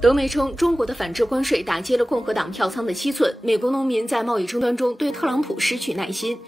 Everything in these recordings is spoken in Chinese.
德媒称，中国的反制关税打击了共和党票仓的七寸，美国农民在贸易争端中对特朗普失去耐心。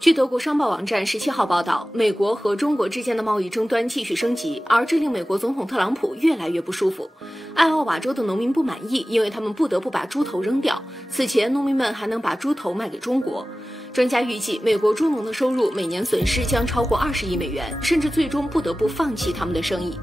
据德国商报网站十七号报道，美国和中国之间的贸易争端继续升级，而这令美国总统特朗普越来越不舒服。艾奥瓦州的农民不满意，因为他们不得不把猪头扔掉。此前，农民们还能把猪头卖给中国。专家预计，美国猪农的收入每年损失将超过二十亿美元，甚至最终不得不放弃他们的生意。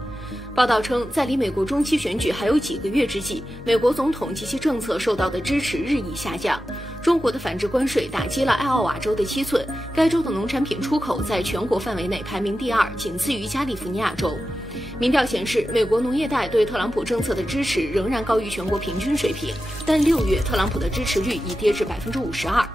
报道称，在离美国中期选举还有几个月之际，美国总统及其政策受到的支持日益下降。中国的反制关税打击了艾奥瓦州的七寸，该州的农产品出口在全国范围内排名第二，仅次于加利福尼亚州。民调显示，美国农业带对特朗普政策的支持仍然高于全国平均水平，但六月特朗普的支持率已跌至百分之五十二。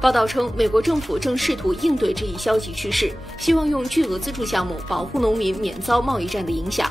报道称，美国政府正试图应对这一消极趋势，希望用巨额资助项目保护农民免遭贸易战的影响。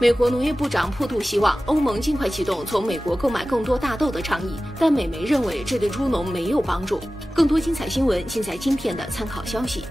美国农业部长普杜希望欧盟尽快启动从美国购买更多大豆的倡议，但美媒认为这对猪农没有帮助。更多精彩新闻尽在今天的参考消息。